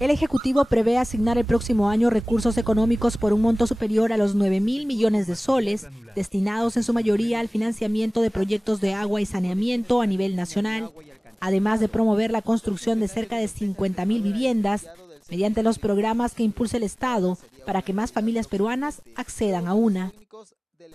El Ejecutivo prevé asignar el próximo año recursos económicos por un monto superior a los 9 mil millones de soles, destinados en su mayoría al financiamiento de proyectos de agua y saneamiento a nivel nacional, además de promover la construcción de cerca de 50 mil viviendas mediante los programas que impulsa el Estado para que más familias peruanas accedan a una.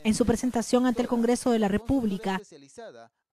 En su presentación ante el Congreso de la República,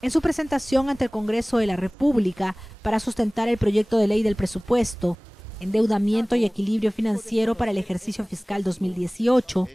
en su presentación ante el Congreso de la República para sustentar el proyecto de ley del presupuesto, endeudamiento y equilibrio financiero para el ejercicio fiscal 2018,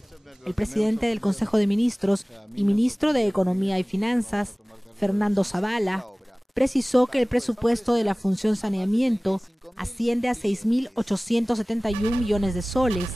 el presidente del Consejo de Ministros y ministro de Economía y Finanzas, Fernando Zavala, precisó que el presupuesto de la función saneamiento asciende a 6.871 millones de soles,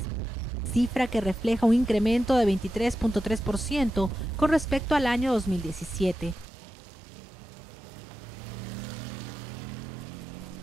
cifra que refleja un incremento de 23.3% con respecto al año 2017.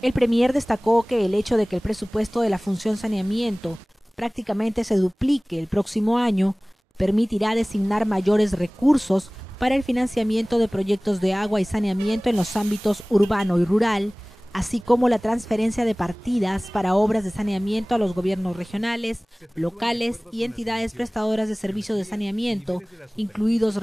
El Premier destacó que el hecho de que el presupuesto de la función saneamiento prácticamente se duplique el próximo año permitirá designar mayores recursos para el financiamiento de proyectos de agua y saneamiento en los ámbitos urbano y rural, así como la transferencia de partidas para obras de saneamiento a los gobiernos regionales, locales y entidades prestadoras de servicios de saneamiento, incluidos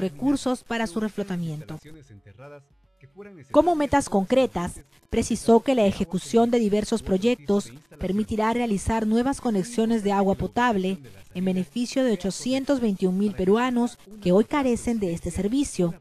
recursos para su reflotamiento. Como metas concretas, precisó que la ejecución de diversos proyectos permitirá realizar nuevas conexiones de agua potable en beneficio de 821 mil peruanos que hoy carecen de este servicio.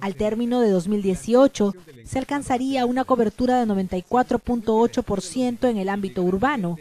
Al término de 2018, se alcanzaría una cobertura de 94.8% en el ámbito urbano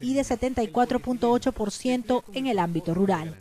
y de 74.8% en el ámbito rural.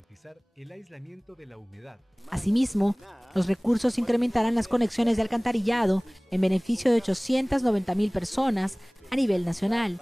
Asimismo, los recursos incrementarán las conexiones de alcantarillado en beneficio de 890 mil personas a nivel nacional,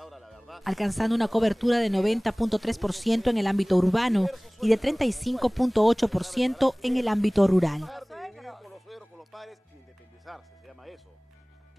alcanzando una cobertura de 90.3% en el ámbito urbano y de 35.8% en el ámbito rural.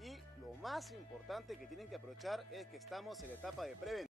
Y lo más importante que tienen que aprovechar es que estamos en la etapa de prevención.